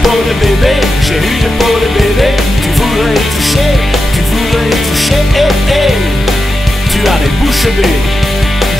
de bébé, j'ai une peau de bébé. Tu voudrais toucher, tu voudrais toucher, eh, eh. Tu as les bouches bées.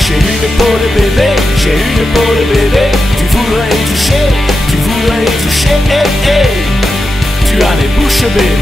J'ai une peau de bébé, j'ai une peau de bébé. Tu voudrais toucher, tu voudrais toucher, eh, eh. Tu as les bouches bées.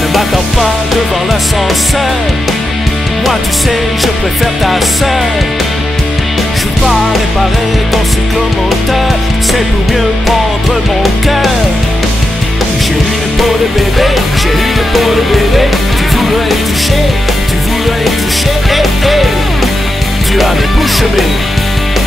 Ne m'attends pas devant l'ascenseur. Moi, tu sais, je préfère ta sœur. Pour mieux prendre mon cœur. J'ai une peau de bébé, j'ai une peau de bébé. Tu voudrais toucher, tu voudrais toucher, eh eh. Tu as les bouches bées.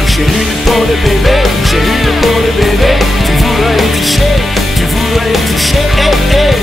J'ai une peau de bébé, j'ai une peau de bébé. Tu voudrais toucher, tu voudrais toucher, eh eh.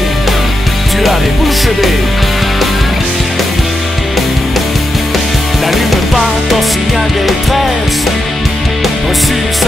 Tu as les bouches. N'allume pas ton signal détresse Reçu 5 ton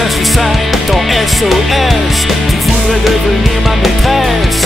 Tu voudrais devenir ma maîtresse.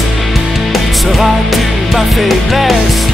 Seras-tu ma faiblesse?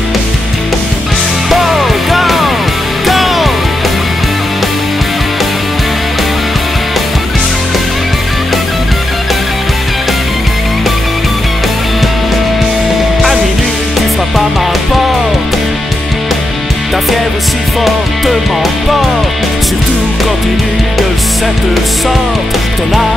Oh, go, go! À minuit, tu frappes à ma porte. Ta fièvre si forte m'emporte Surtout continue de cette sorte. Ton amour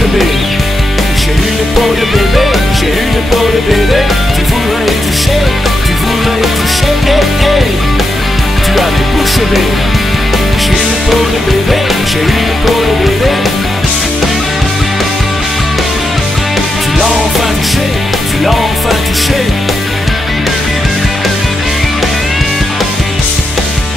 J'ai une peau de bébé, j'ai une peau de bébé. Tu voudrais toucher, tu voudrais toucher, eh eh. Tu as les bouches